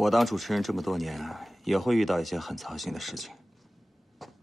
我当主持人这么多年，也会遇到一些很操心的事情，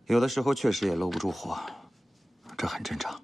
有的时候确实也搂不住火，这很正常。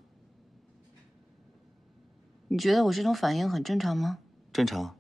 你觉得我这种反应很正常吗？正常。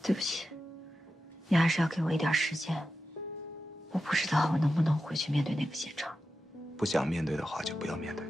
对不起，你还是要给我一点时间。我不知道我能不能回去面对那个现场。不想面对的话，就不要面对。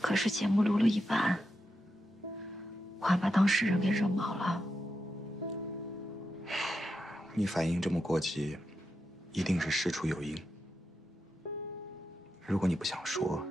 可是节目录了一半，我还把当事人给惹毛了。你反应这么过激，一定是事出有因。如果你不想说，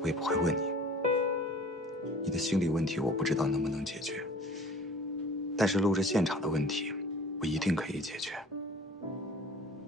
我也不会问你。你的心理问题我不知道能不能解决，但是录制现场的问题，我一定可以解决。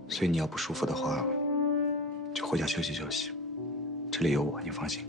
所以你要不舒服的话，就回家休息休息。这里有我，你放心。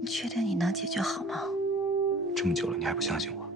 你确定你能解决好吗？这么久了，你还不相信我？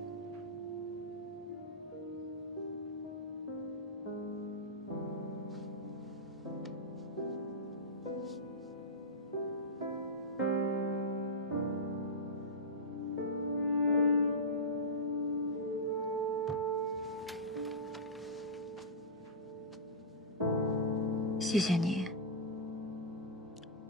谢谢你。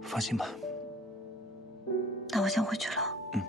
放心吧。那我先回去了。嗯。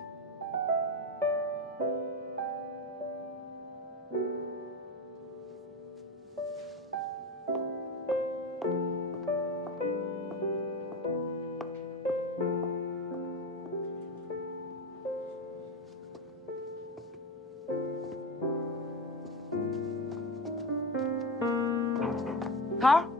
头儿，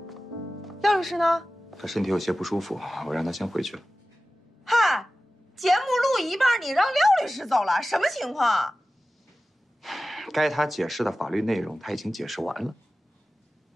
廖律师呢？他身体有些不舒服，我让他先回去了。嗨，节目录一半，你让廖律师走了，什么情况？该他解释的法律内容他已经解释完了，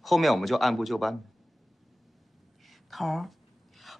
后面我们就按部就班。头儿，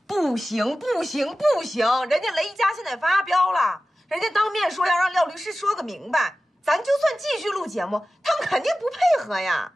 不行不行不行，人家雷家现在发飙了，人家当面说要让廖律师说个明白，咱就算继续录节目，他们肯定不配合呀。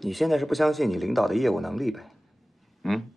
你现在是不相信你领导的业务能力呗？嗯，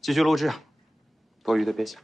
继续录制，多余的别想。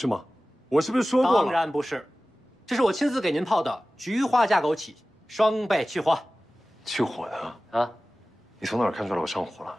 是吗？我是不是说过了？当然不是，这是我亲自给您泡的菊花加枸杞，双倍去火。去火的啊？你从哪儿看出来我上火了？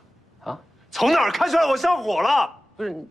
啊？从哪儿看出来我上火了？不是，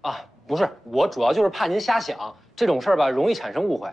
啊，不是，我主要就是怕您瞎想这种事儿吧，容易产生误会。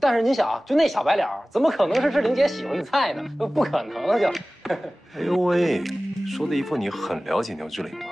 但是您想啊，就那小白脸怎么可能是志玲姐喜欢的菜呢？不可能就。哎呦喂，说的一副你很了解牛志玲嘛。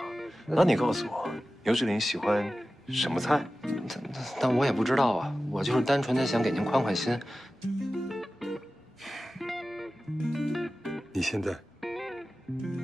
那你告诉我，牛志玲喜欢？什么菜？但但我也不知道啊，我就是单纯的想给您宽宽心。你现在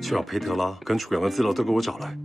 就让裴特拉跟楚阳的资料都给我找来。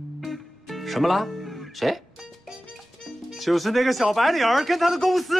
什么拉？谁？就是那个小白领儿跟他的公司。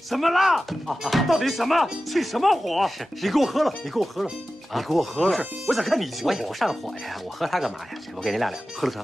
什么拉？啊啊！到底什么？起什么火？是你给我喝了，你给我喝了，你给我喝了。是，我想看你起火。我也不上火呀，我喝它干嘛呀？我给您晾晾。喝了它，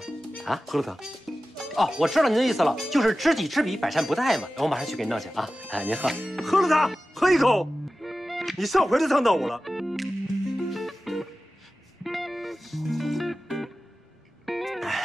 啊，喝了它。哦，我知道您的意思了，就是知己知彼，百战不殆嘛。我马上去给您弄去啊！哎，您喝，喝了它，喝一口。你上回就烫到我了。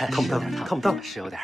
烫不烫？烫不烫？是有点。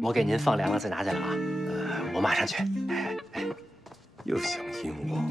我给您放凉了再拿进来啊。呃，我马上去。又想阴我，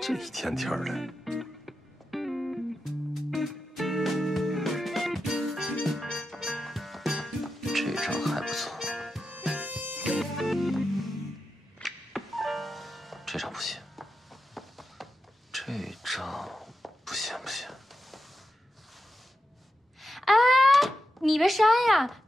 这一天天的。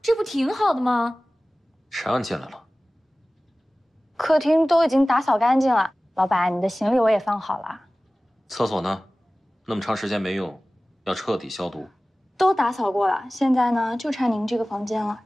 这不挺好的吗？谁让你进来了？客厅都已经打扫干净了，老板，你的行李我也放好了。厕所呢？那么长时间没用，要彻底消毒。都打扫过了，现在呢就差您这个房间了。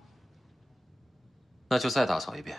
那就再打扫一遍。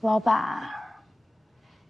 老板，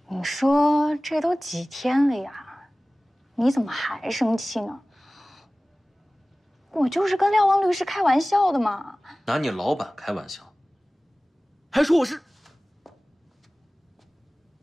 你说这都几天了呀？你怎么还生气呢？我就是跟廖王律师开玩笑的嘛。拿你老板开玩笑，还说我是……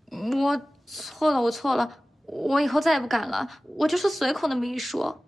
我错了，我错了，我以后再也不敢了。我就是随口那么一说。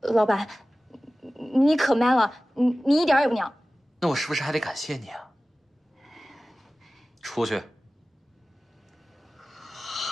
老板，你可 man 了，你你一点也不娘。那我是不是还得感谢你啊？出去。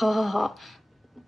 好，好，好。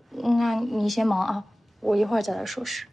那你先忙啊，我一会儿再来收拾。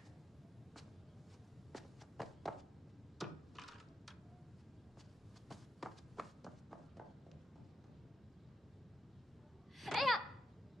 哎呀，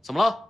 怎么了？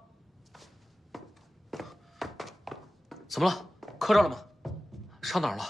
怎么了？磕着了吗？伤哪儿了？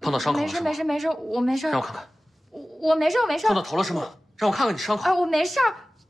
碰到伤口了？没事，没事，没事，我没事。让我看看。我我没事，我没事。碰到头了是吗？让我看看你伤口。哎，我没事。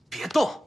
别动。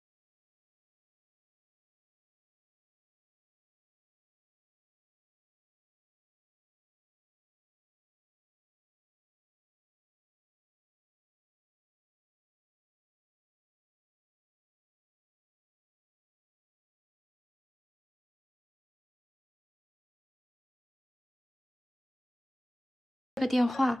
个电话。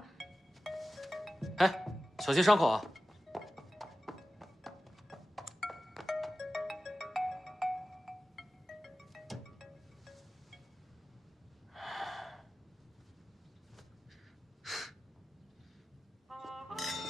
哎，小心伤口啊！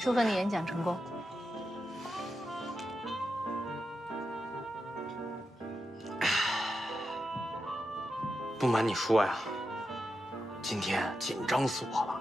祝贺你演讲成功。不瞒你说呀，今天紧张死我了。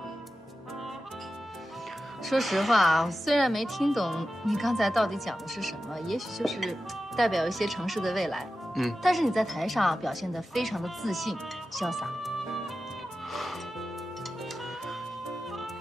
说实话啊，虽然没听懂你刚才到底讲的是什么，也许就是代表一些城市的未来。嗯，但是你在台上表现得非常的自信、潇洒。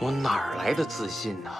我哪儿来的自信呢？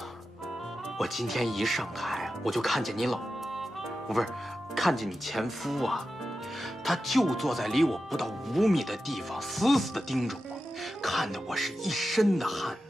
我今天一上台，我就看见你老，我不是看见你前夫啊，他就坐在离我不到五米的地方，死死地盯着我，看得我是一身的汗呐。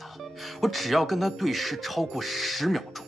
我只要跟他对视超过十秒钟，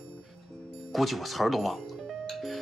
估计我词儿都忘了。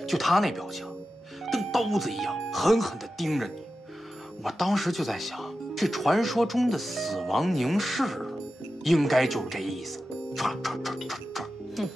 就他那表情，跟刀子一样，狠狠地盯着你。我当时就在想，这传说中的死亡凝视，应该就是这意思。唰唰唰唰唰。哼，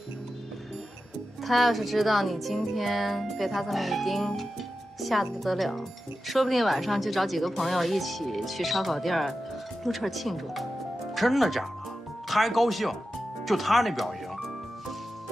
他要是知道你今天被他这么一盯，吓得不得了，说不定晚上就找几个朋友一起去烧烤店撸串庆祝。真的假的？他还高兴，就他那表情，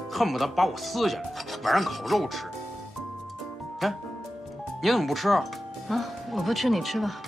恨不得把我撕下来，晚上烤肉吃。哎，你怎么不吃啊？啊，我不吃，你吃吧。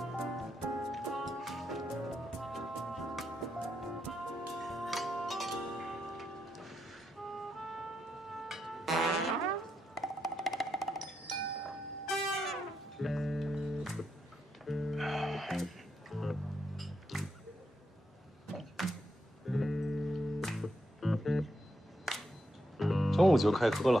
就开喝了，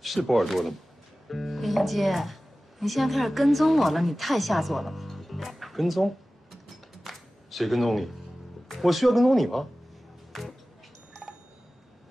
是波尔多的吗？林英杰，你现在开始跟踪我了，你太下作了？跟踪？谁跟踪你？我需要跟踪你吗？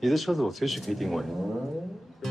你的车子我随时可以定位。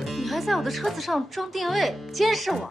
你还在我的车子上装定位，监视我？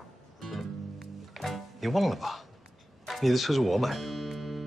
你忘了吧？你的车是我买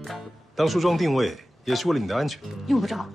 的，当初装定位也是为了你的安全。用不着。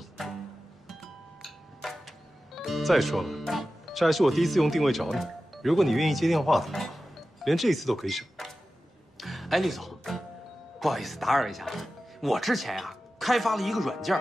再说了，这还是我第一次用定位找你。如果你愿意接电话的话，连这一次都可以省。哎，李总，不好意思打扰一下，我之前呀开发了一个软件，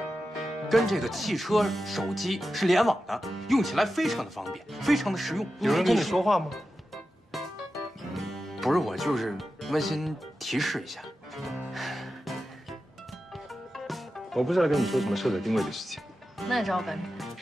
跟这个汽车手机是联网的，用起来非常的方便，非常的实用。有人跟你说话吗？不是我，就是温馨提示一下。我不是来跟你说什么设置定位的事情。那你找我干什么？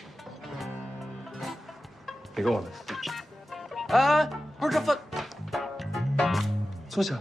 你跟我来。哎，不是这饭。坐下。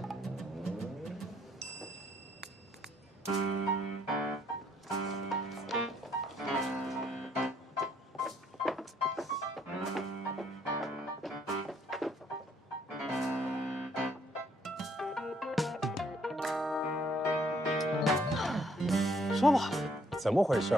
说吧，怎么回事？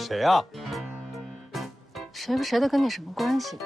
谁呀？谁不谁的跟你什么关系？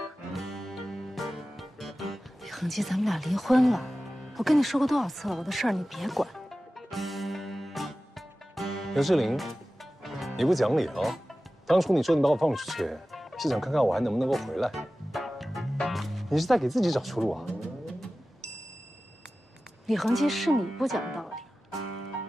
李恒基，咱们俩离婚了。我跟你说过多少次了，我的事儿你别管。刘志玲，你不讲理啊！当初你说你把我放出去，是想看看我还能不能够回来。你是在给自己找出路啊！李恒基，是你不讲道理。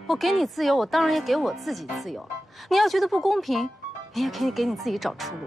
我给你自由，我当然也给我自己自由。你要觉得不公平，你也可以给你自己找出路。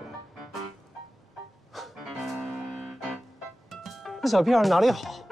那小屁孩哪里好？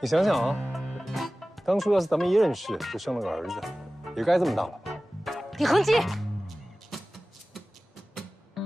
你想想啊，当初要是咱们一认识就生了个儿子，也该这么大了吧？李恒基，我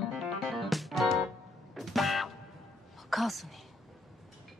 告诉你，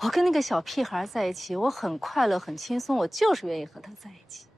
我跟那个小屁孩在一起，我很快乐，很轻松，我就是愿意和他在一起。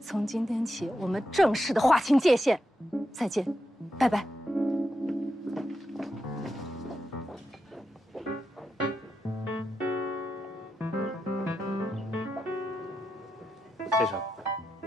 从今天起，我们正式的划清界限，再见，拜拜。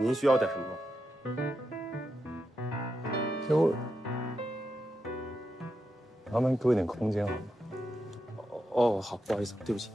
您需要点什么吗？给我，麻烦给我一点空间好吗？哦，好，不好意思，对不起。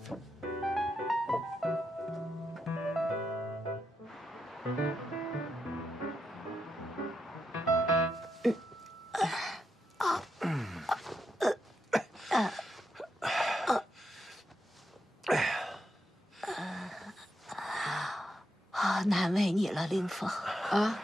难为你了，林峰啊，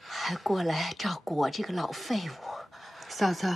还过来照顾我这个老废物。嫂子，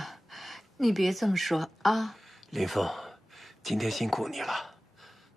你别这么说啊。林峰，今天辛苦你了，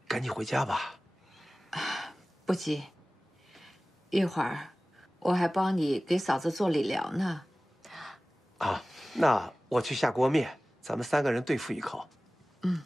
赶紧回家吧。不急，一会儿我还帮你给嫂子做理疗呢。啊，那我去下锅面，咱们三个人对付一口。嗯。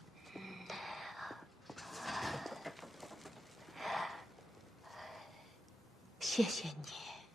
谢谢你。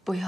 不用，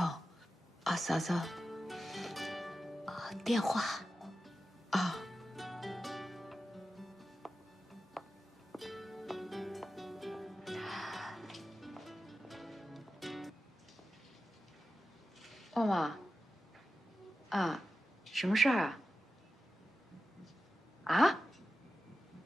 啊，嫂子。啊，电话。啊。旺旺。啊，什么事儿啊？啊？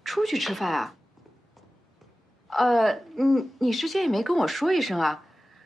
出去吃饭啊？呃，你你事先也没跟我说一声啊。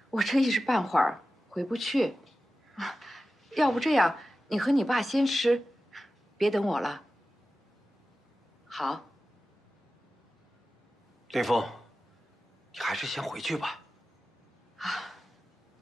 我这一时半会儿回不去，啊要不这样，你和你爸先吃，别等我了。好，林峰，你还是先回去吧。啊，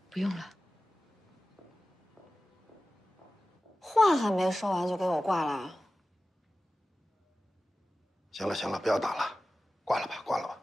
不用了。话还没说完就给我挂了。行了行了，不要打了，挂了吧，挂了吧。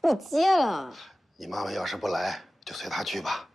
不接了。你妈妈要是不来，就随她去吧。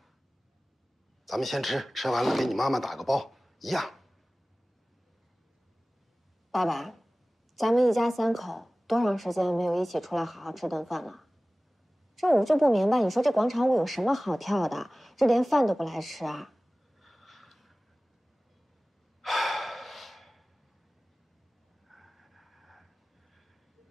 咱们先吃，吃完了给你妈妈打个包，一样。爸爸，咱们一家三口多长时间没有一起出来好好吃顿饭了？这我就不明白，你说这广场舞有什么好跳的？这连饭都不来吃啊？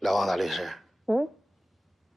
辽王大大律师，嗯，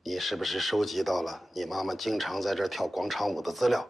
你是不是收集到了你妈妈经常在这儿跳广场舞的资料？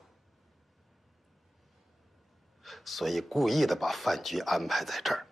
所以故意的把饭局安排在这儿。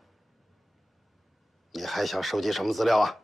你还想收集什么资料啊？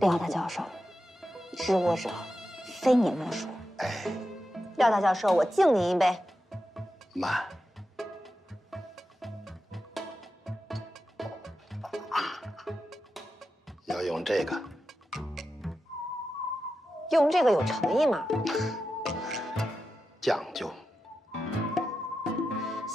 廖大教授，知我者，非你莫属。哎，廖大教授，我敬您一杯。慢。要用这个，用这个有诚意吗？讲究。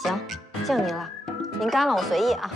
行，敬您了。您干了，我随意啊。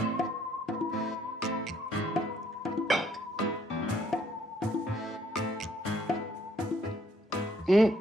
嗯，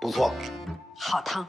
不错。好汤。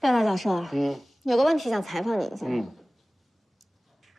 廖大教授啊，嗯，有个问题想采访你一下。嗯，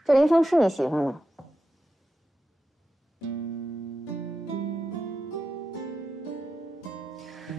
这林峰是你媳妇吗？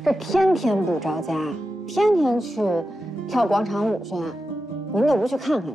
这天天不着家，天天去跳广场舞去，您都不去看看去？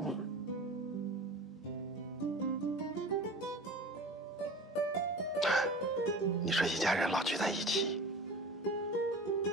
你说一家人老聚在一起，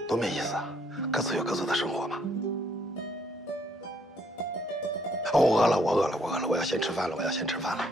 多没意思啊！各自有各自的生活嘛。我饿了，我饿了，我饿了，我要先吃饭了，我要先吃饭了。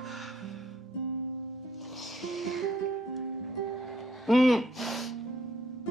嗯，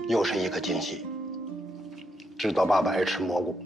又是一个惊喜。知道爸爸爱吃蘑菇，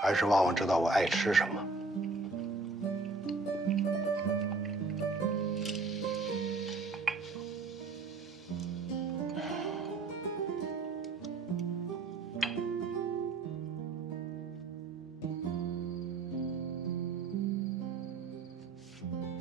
还是旺旺知道我爱吃什么？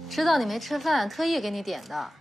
知道你没吃饭，特意给你点的，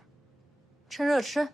趁热吃。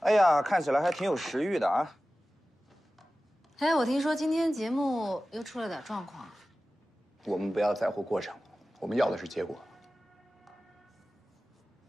哎呀，看起来还挺有食欲的啊！哎，我听说今天节目又出了点状况。我们不要在乎过程，我们要的是结果。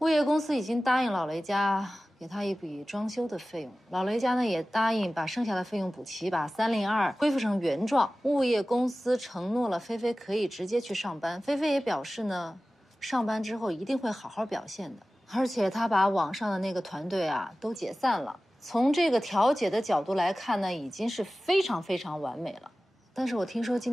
物业公司已经答应老雷家给他一笔装修的费用，老雷家呢也答应把剩下的费用补齐，把三零二恢复成原状。物业公司承诺了菲菲可以直接去上班，菲菲也表示呢，上班之后一定会好好表现的。而且他把网上的那个团队啊都解散了。从这个调解的角度来看呢，已经是非常非常完美了。但是我听说今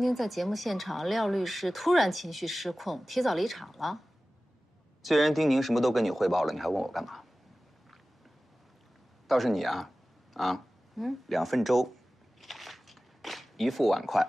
天在节目现场，廖律师突然情绪失控，提早离场了。既然丁宁什么都跟你汇报了，你还问我干嘛？倒是你啊，啊，嗯，两份粥，一副碗筷，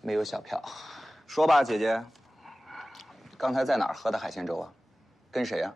没有小票。说吧，姐姐，刚才在哪儿喝的海鲜粥啊？跟谁呀、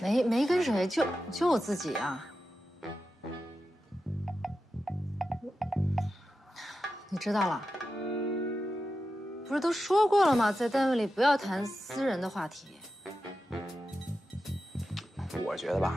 没没跟谁，就就我自己啊。你知道了？不是都说过了吗？在单位里不要谈私人的话题。我觉得吧，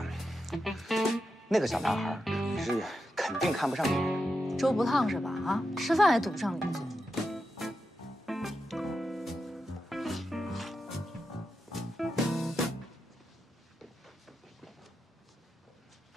那个小男孩是肯定看不上你。粥不烫是吧？啊，吃饭也堵不上你的嘴。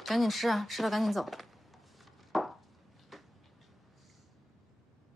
赶紧吃啊！吃了赶紧走。